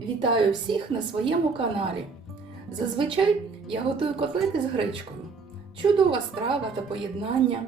Вітаю всіх на своєму каналі. Зазвичай я готую котлети з гречкою. Чудова страва та поєднання.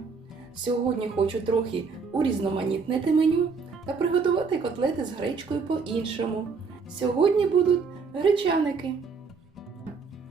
Сьогодні хочу трохи урізноманітнити меню та приготувати котлети з гречкою по-іншому. Сьогодні будуть гречаники.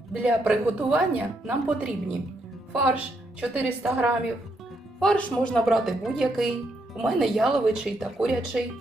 Для приготування нам потрібні фарш 400 грамів. Фарш можна брати будь-який. У мене яловичий та курячий.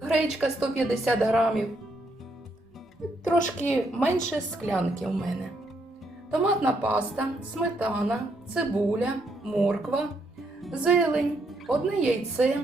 Гречка 150 грамів. Трошки менше склянки у мене. Томатна паста, сметана, цибуля, морква, зелень, одне яйце,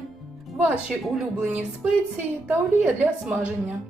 ваші улюблені спеції та олія для смаження.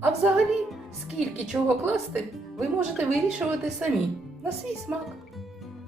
А взагалі, скільки чого класти, ви можете вирішувати самі на свій смак.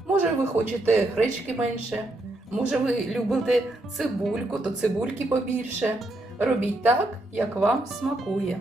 Може, ви хочете гречки менше, може, ви любите цибульку, то цибульки побільше. Робіть так, як вам смакує.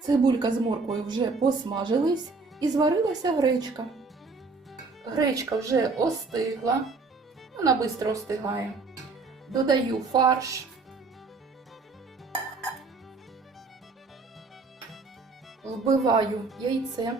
Цибулька з морквою вже посмажились і зварилася гречка. Гречка вже остигла, вона швидко остигає. Додаю фарш. Вбиваю яйце.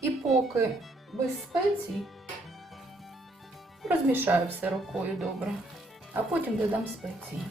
І поки без спецій розмішаю все рукою добре, а потім додам спеції.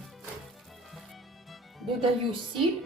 Додаю сіль,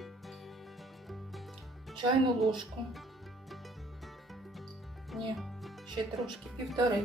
чайну ложку. Ні, ще трошки півтори.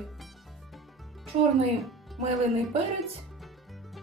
Чорний мелений перець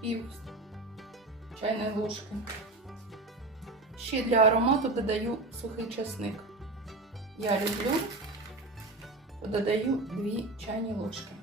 пів чайної ложки. Ще для аромату додаю сухий часник. Я люблю, додаю 2 чайні ложки.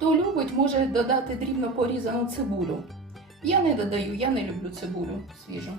Хто любить, може додати дрібно порізану цибулю. Я не додаю, я не люблю цибулю свіжу.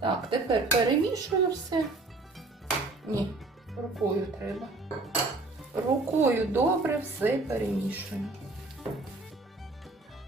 Так, тепер перемішую все. Ні, рукою треба. Рукою добре все перемішую.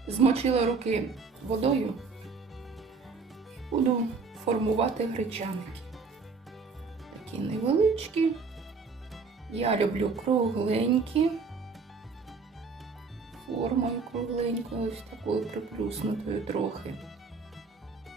Змочила руки водою і буду формувати гречаники. Такі невеличкі. Я люблю кругленькі формою кругленькою, ось такою приплюснутою трохи.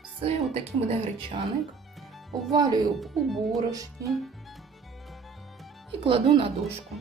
Все, отакий буде гречаник. Обвалюю у борошні і кладу на дошку.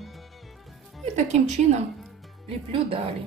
І таким чином ліплю далі.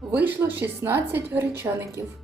Вийшло 16 гречаників.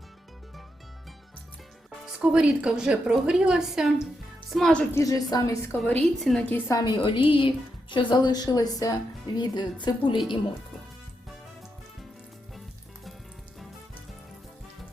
Сковорідка вже прогрілася. Смажу в тій же самій сковорідці на тій самій олії, що залишилося від цибулі і моркви.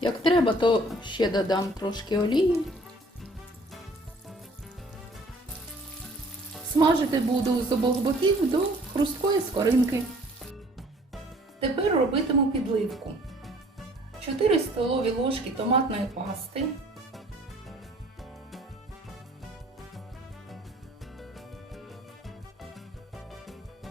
Як треба, то ще додам трошки олії. Смажити буду з обох боків до хрусткої скоринки. Тепер робитиму підливку. 4 столові ложки томатної пасти.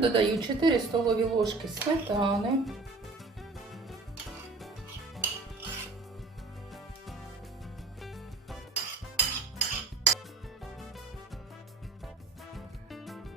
Додаю 4 столові ложки сметани.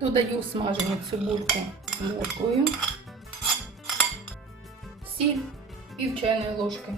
Додаю смажену цибульку морквою, сіль пів чайної ложки,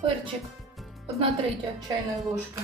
перчик 1 третя чайної ложки,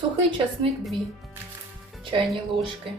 сухий часник 2 чайні ложки.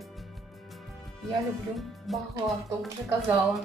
Я люблю багато, вже казала.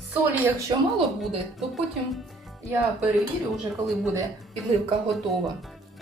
Солі, якщо мало буде, то потім я перевірю вже, коли буде підливка готова,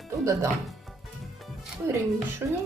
то додам. Перемішую.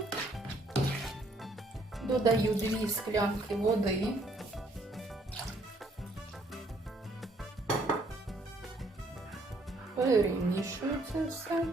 Додаю 2 склянки води. Перемішую це все.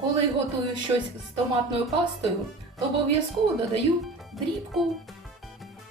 Коли готую щось з томатною пастою, то обов'язково додаю дрібку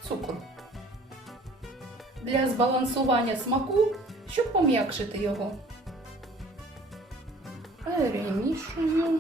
цукру. Для збалансування смаку, щоб пом'якшити його. Перемішую.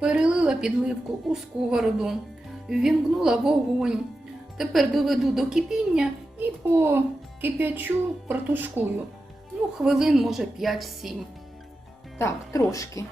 Перелила підливку у сковороду, ввімкнула вогонь. Тепер доведу до кипіння і по кип'ячу протушкую. Ну, хвилин, може, 5-7. Так, трошки.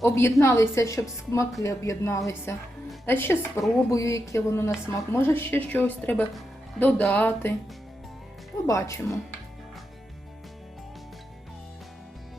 Об'єдналися, щоб смаки об'єдналися. Та ще спробую, яке воно на смак. Може, ще щось треба додати. Побачимо.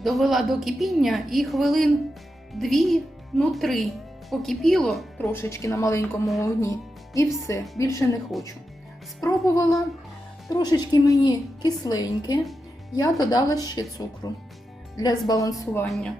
Довела до кипіння і хвилин дві, ну три. Покипіло трошечки на маленькому вогні. І все, більше не хочу. Спробувала трошечки мені кисленьке. Я додала ще цукру для збалансування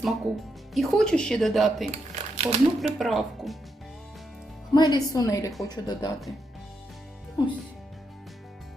смаку. І хочу ще додати одну приправку. Хмелі сунелі хочу додати. Ось.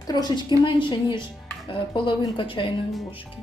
Трошечки менше, ніж е, половинка чайної ложки.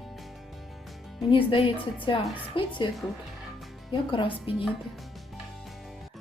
Мені здається, ця спеція тут якраз підійде.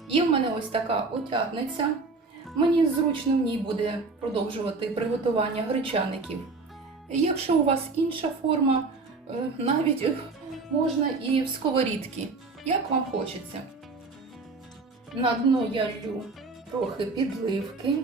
Є в мене ось така отягниця. Мені зручно в ній буде продовжувати приготування гречаників. Якщо у вас інша форма, е, навіть е, можна і в сковорідки, як вам хочеться. На дно я лью трохи підливки.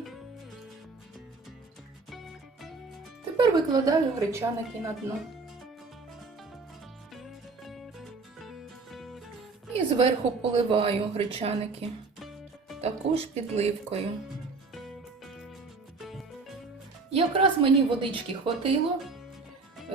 Тепер викладаю гречаники на дно. І зверху поливаю гречаники також підливкою. Якраз мені водички хватило, е,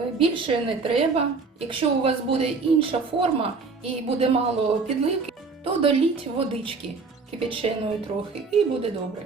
більше не треба. Якщо у вас буде інша форма і буде мало підливки, то доліть водички кипяченої трохи і буде добре.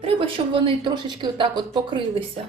Треба, щоб вони трошечки отак от покрилися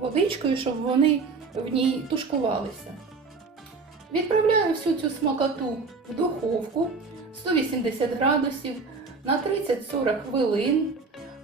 водичкою, щоб вони в ній тушкувалися. Відправляю всю цю смакоту в духовку 180 градусів на 30-40 хвилин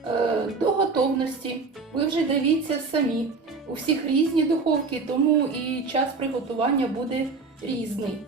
е, до готовності. Ви вже дивіться самі. У всіх різні духовки, тому і час приготування буде різний.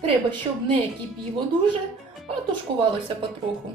Треба, щоб не кипіло дуже, а тушкувалося потроху.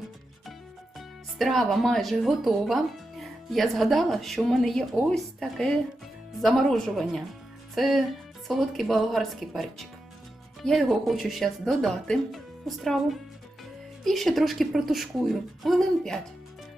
Страва майже готова. Я згадала, що в мене є ось таке заморожування. Це солодкий болгарський перчик. Я його хочу зараз додати у страву. І ще трошки протушкую, хвилин 5.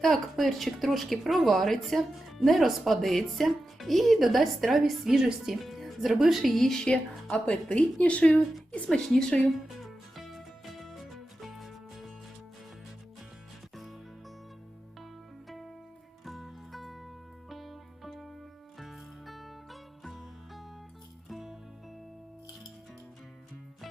Так, перчик трошки провариться, не розпадеться і додасть страві свіжості, зробивши її ще апетитнішою і смачнішою.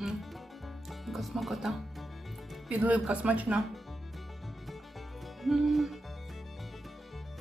М, Яка смакота. Підливка смачна.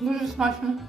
Дуже смачно.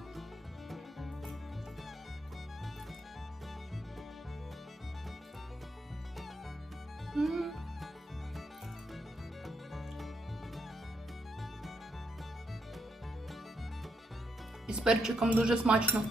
І з перчиком дуже смачно.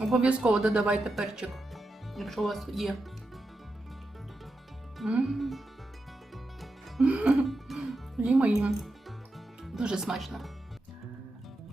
Обов'язково додавайте перчик, якщо у вас є. Їмо їм. Дуже смачно.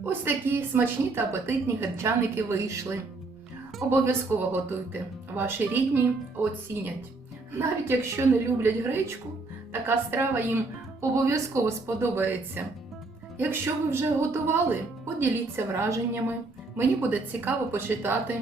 Ось такі смачні та апетитні гречаники вийшли. Обов'язково готуйте. Ваші рідні оцінять. Навіть якщо не люблять гречку, така страва їм обов'язково сподобається. Якщо ви вже готували, поділіться враженнями. Мені буде цікаво почитати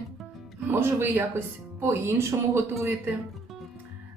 Може, ви якось по-іншому готуєте.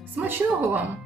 Смачного вам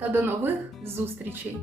та до нових зустрічей!